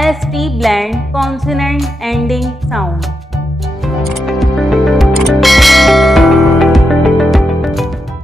ST blend consonant ending sound.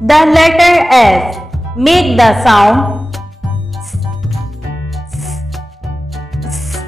The letter S make the sound S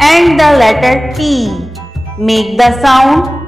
and the letter T make the sound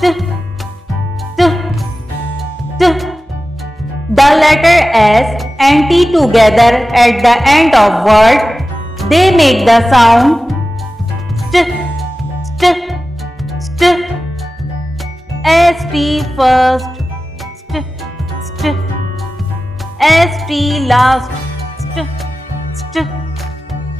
t, t, t. The letter S and T together at the end of word they make the sound. St, st, st. ST first. St, st. Last, st, st,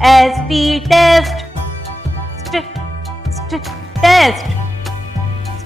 st test, st, st, test,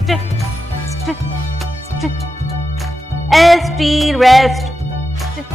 st, st, st, st rest, st,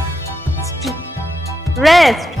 st, rest,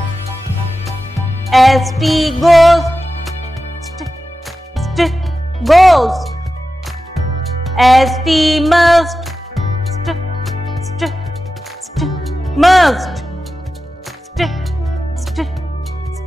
st goes, st, st, goes, st must, must. St st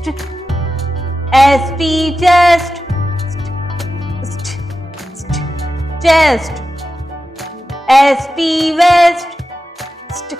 st st chest st st chest st west st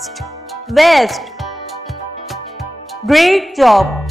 st west great job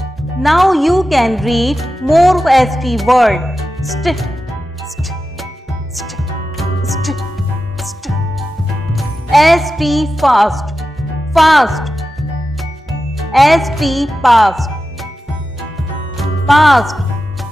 now you can read more st word. St st st st st. St fast fast. Sp past past.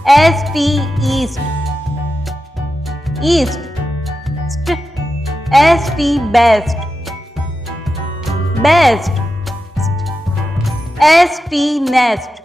Sp east east. St sp best best. Sp nest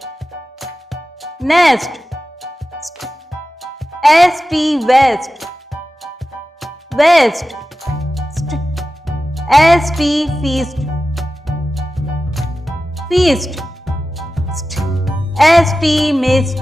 nest. Sp west. West. Sp feast. Feast. ST mist.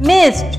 Mist.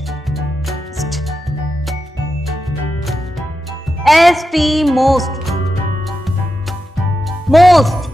ST most. Most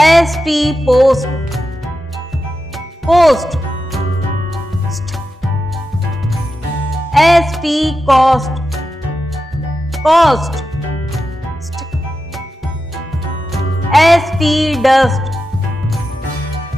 sp post. Post. Sp cost. Cost. Sp dust.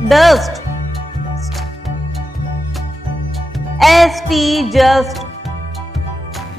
Dust. Sp just.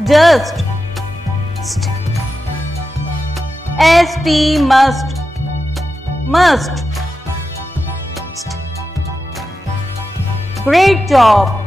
Just. Sp must must. Great job